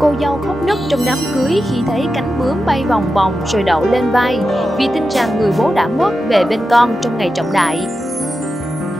Cô dâu khóc nấc trong đám cưới khi thấy cánh bướm bay vòng vòng rồi đậu lên vai vì tin rằng người bố đã mất về bên con trong ngày trọng đại.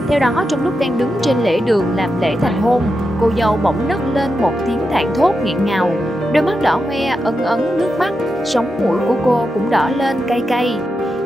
Theo đó, trong lúc đang đứng trên lễ đường làm lễ thành hôn, cô dâu bỗng nấc lên một tiếng thảng thốt nghẹn ngào. Đôi mắt đỏ hoe ấn ấn nước mắt, sống mũi của cô cũng đỏ lên cay cay.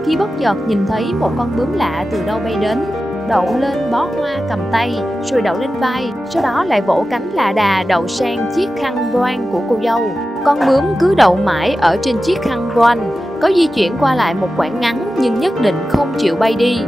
Khi bất chợt nhìn thấy một con bướm lạ từ đâu bay đến, đậu lên bó hoa cầm tay, rồi đậu lên vai, sau đó lại vỗ cánh lạ đà đậu sang chiếc khăn voan của cô dâu. Con bướm cứ đậu mãi ở trên chiếc khăn voan, có di chuyển qua lại một quãng ngắn nhưng nhất định không chịu bay đi.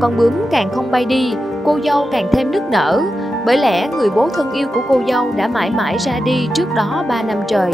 Con bướm càng không bay đi, cô dâu càng thêm nức nở, bởi lẽ người bố thân yêu của cô dâu đã mãi mãi ra đi trước đó 3 năm trời.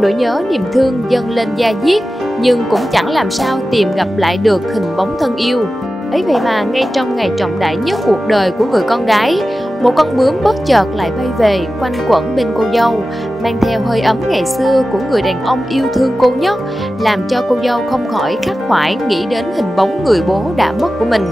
Nỗi nhớ niềm thương dâng lên da diết, nhưng cũng chẳng làm sao tìm gặp lại được hình bóng thân yêu ấy vậy mà ngay trong ngày trọng đại nhất cuộc đời của người con gái, một con bướm bất chợt lại bay về quanh quẩn bên cô dâu, mang theo hơi ấm ngày xưa của người đàn ông yêu thương cô nhất, làm cho cô dâu không khỏi khắc khoải nghĩ đến hình bóng người bố đã mất của mình.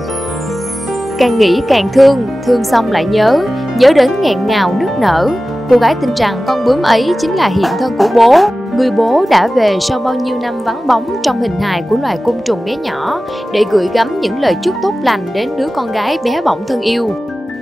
Càng nghĩ càng thương thương xong lại nhớ nhớ đến nghẹn ngào nức nở cô gái tin rằng con bướm ấy chính là hiện thân của bố. Người bố đã về sau bao nhiêu năm vắng bóng trong hình hài của loài côn trùng bé nhỏ để gửi gắm những lời chúc tốt lành đến đứa con gái bé bỏng thân yêu.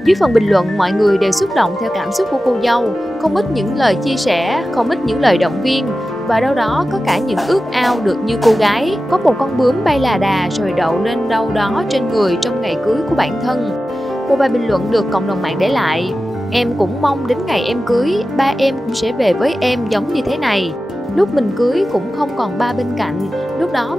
Dưới phần bình luận, mọi người đều xúc động theo cảm xúc của cô dâu, không ít những lời chia sẻ, không ít những lời động viên. Và đâu đó có cả những ước ao được như cô gái, có một con bướm bay là đà rồi đậu lên đâu đó trên người trong ngày cưới của bản thân. Một vài bình luận được cộng đồng mạng để lại, Em cũng mong đến ngày em cưới, ba em cũng sẽ về với em giống như thế này. Lúc mình cưới cũng không còn ba bên cạnh Lúc đó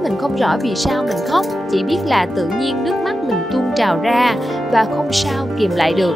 mình không rõ vì sao mình khóc Chỉ biết là tự nhiên nước mắt mình tuôn trào ra Và không sao kìm lại được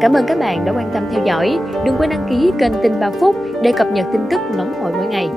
Cảm ơn các bạn đã quan tâm theo dõi. Đừng quên đăng ký kênh Tin 3 Phút để cập nhật tin tức nóng hổi mỗi ngày.